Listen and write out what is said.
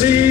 see